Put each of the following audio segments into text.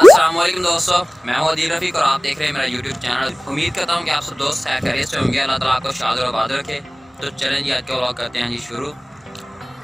वालेकुम दोस्तों, मैं हूँ अदील रफ़ीक और आप देख रहे हैं मेरा यूट्यूब चैनल उम्मीद करता हूँ कि आप सब दोस्त खैरियत से होंगे, अल्लाह ताला आपको शाद और आबाद रखे। तो चलें जी, आज का व्लॉग करते हैं जी शुरू।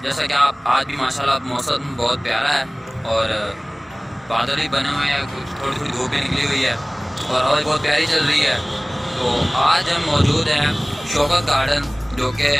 जैसा कि आप, आज भी माशाल्लाह मौसम बहुत प्यारा है और बादल भी बने हुए हैं, कुछ थोड़ी थोड़ी धूप भी निकली हुई है और हवा बहुत प्यारी चल रही है। तो आज हम मौजूद हैं शौकत गार्डन, जो कि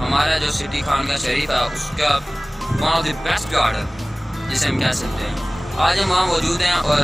हमारा जो सिटी खान का शरीफ है, उसका one of the best garden जिसे हम कह सकते हैं। आज हम वहाँ मौजूद हैं और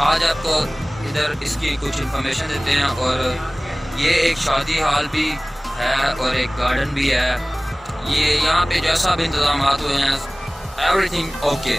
आज आपको इधर इसकी कुछ इन्फॉर्मेशन देते हैं और ये एक शादी हाल भी है और एक गार्डन भी है। ये यहाँ पे जैसा भी इंतज़ाम हुए हैं एवरीथिंग ओके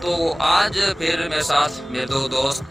तो आज फिर मेरे साथ मेरे दो दोस्त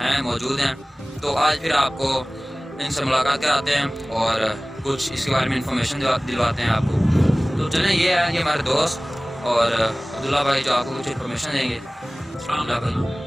हैं, मौजूद हैं। तो आज फिर आपको इनसे मुलाकात कराते हैं और कुछ इसके बारे में इंफॉर्मेशन दिलवाते हैं आपको। तो चलें, ये है कि हमारे दोस्त। और अब्दुल्ला भाई जो आपको कुछ इन्फॉर्मेशन देंगे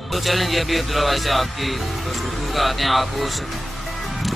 तो चलें जी अभी अब्दुल्ला भाई से आपकी गुफ्तु कराते हैं आपको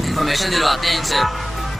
इन्फॉर्मेशन दिलवाते हैं इनसे।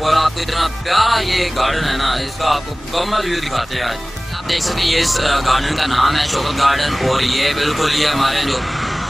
और आपको इतना प्यारा ये गार्डन है ना, इसका आपको मुकम्मल व्यू दिखाते हैं आज। आप देख सकते हैं ये इस गार्डन का नाम है शोकत गार्डन और ये बिल्कुल ये हमारे जो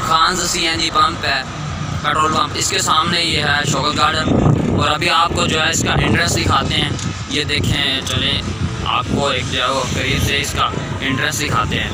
Khan C N G pump है पेट्रोल पंप इसके सामने ये है शोकत गार्डन और अभी आपको जो है इसका एंट्रेंस दिखाते हैं। ये देखें, चलें। आपको एक जो करीब से इसका एंट्रेंस दिखाते हैं।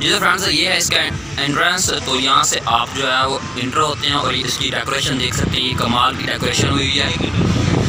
जी तो फ्रेंड्स ये है इसका एंट्रेंस तो यहाँ से आप जो है वो इंटर होते हैं और इसकी डेकोरेशन देख सकते हैं कमाल की डेकोरेशन हुई है।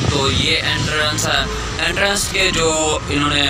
तो ये एंट्रेंस है। एंट्रेंस के जो इन्होंने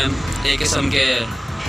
एक किस्म के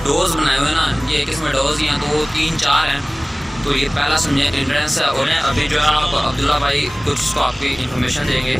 डोज बनाए हुए ना, ये एक किस्म डोज ही हैं तो वो तीन चार हैं। तो ये पहला समझे एंट्रेंस है, और अभी जो है आप अब्दुल्ला भाई कुछ आपकी इन्फॉर्मेशन देंगे।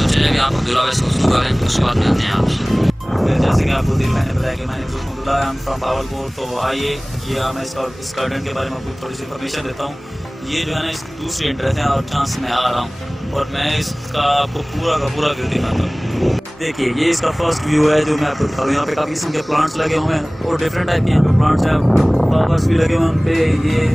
तो चलिए आप अब्दुल्ला भाई से करें उसके बाद मिलते हैं आपसे। जैसे कि आपको दिल मैंने बताया कि मैंने अब्दुल्ला आई फ्रॉम बावलपुर तो आइए, ये मैं इसका, इस गार्डन के बारे में आपको थोड़ी सी इन्फॉर्मेशन देता हूँ। ये जो है ना, इसकी दूसरी इंटरेस्ट है, और चांस में आ रहा हूँ। और मैं इसका आपको पूरा का पूरा व्यू दिखाता हूँ। देखिए, ये इसका फ़र्स्ट व्यू है, जो मैं आपको दिखा रहा हूँ। यहाँ पे काफ़ी किस्म के प्लांट्स लगे हुए हैं, और डिफरेंट टाइप के यहाँ पे प्लांट्स हैं। फ्लावर्स भी लगे हुए हैं उन पर ये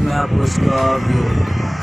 मैं आपको इसका व्यू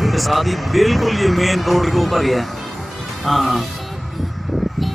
इसके साथ ही बिल्कुल ये मेन रोड के ऊपर ही है। हाँ हाँ।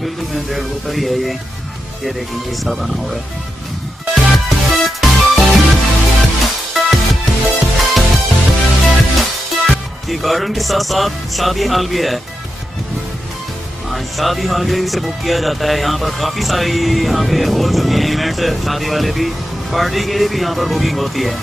बिल्कुल मेन रोड ऊपर ही है ये। ये देखेंगे इसका बना हुआ है गार्डन के साथ साथ शादी हाल भी है। हाँ, शादी हाल भी इसे बुक किया जाता है। यहाँ पर काफ़ी सारी यहाँ पे हो चुकी हैं इवेंट्स शादी वाले भी। पार्टी के लिए भी यहाँ पर बुकिंग होती है।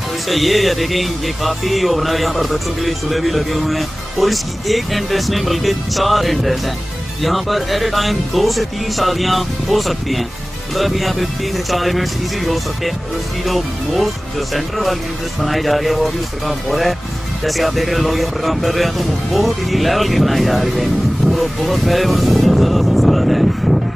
तो इसका ये एरिया देखें ये काफ़ी वो बना यहाँ पर बच्चों के लिए चूल्हे भी लगे हुए हैं। और इसकी एक एंट्रेंस नहीं बल्कि चार एंट्रेंस हैं। यहाँ पर एट ए टाइम दो से तीन शादियाँ हो सकती हैं। मतलब यहाँ पे तीन से चार इवेंट्स इजीली हो सकते हैं। और उसकी जो मोस्ट जो सेंटर वाली इंटरेस्ट बनाई जा रही है, वो अभी उस पर काम हो रहा है। जैसे आप देख रहे हैं, लोग यहाँ पर काम कर रहे हैं तो वो बहुत ही लेवल की बनाई जा रही है। वो बहुत पहले बहुत ज़्यादा खूबसूरत है।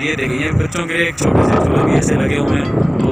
ये देखिए बच्चों के लिए एक छोटे से चूल्हे भी ऐसे लगे हुए हैं। तो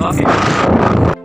काफ़ी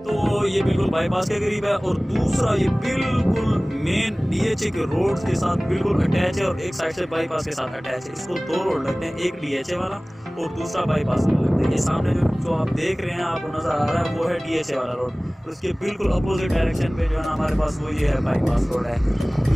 तो ये बिल्कुल बाईपास के करीब है। और दूसरा, ये बिल्कुल मेन डीएचए के रोड के साथ बिल्कुल अटैच है और एक साइड से बाईपास के साथ अटैच है। इसको दो रोड लगते हैं, एक डीएचए वाला और दूसरा बाईपास रोड लगते हैं। ये सामने जो जो आप देख रहे हैं, आपको नज़र आ रहा है, वो है डीएचए वाला रोड उसके बिल्कुल अपोजिट डायरेक्शन पे जो है ना, हमारे पास वो ये है बाईपास रोड है।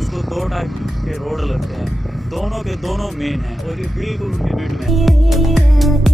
इसको दो टाइप के रोड लगते हैं। दोनों के दोनों मेन है और ये बिल्कुल उनके बीच में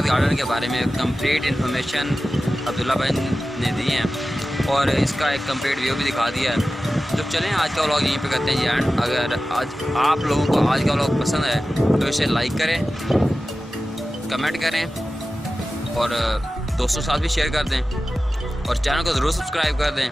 शौकत गार्डन के बारे में कंप्लीट इन्फॉर्मेशन अब्दुल्ला भाई ने दी है और इसका एक कंप्लीट व्यू भी दिखा दिया है। तो चलें आज का व्लॉग यहीं पे करते हैं एंड अगर आज आप लोगों को आज का व्लॉग पसंद है तो इसे लाइक करें कमेंट करें और दोस्तों साथ भी शेयर कर दें और चैनल को ज़रूर सब्सक्राइब कर दें।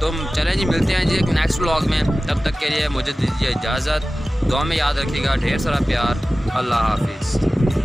तो चलें जी, मिलते हैं जी एक नेक्स्ट व्लॉग में। तब तक के लिए मुझे दीजिए इजाज़त। दुआ में याद रखिएगा, ढेर सारा प्यार। अल्लाह हाफिज़।